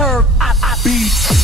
I, I be.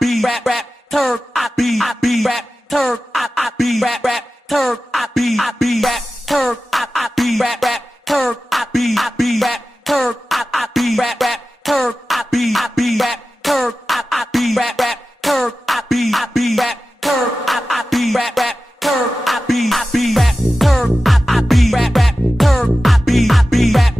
be rap rap turn I be I be rap turf I I be rap rap turn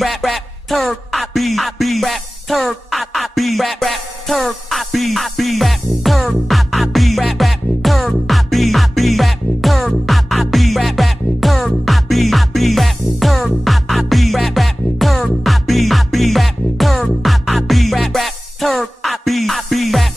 rap rap turf I be I be rap turf I I be rap rap turf I be I be rap turf I I be rap rap turf I be I be rap turf I I be rap rap turf I be I be rap turf I I be rap rap turf I be I be rap turf I I be rap rap turf I be I be rap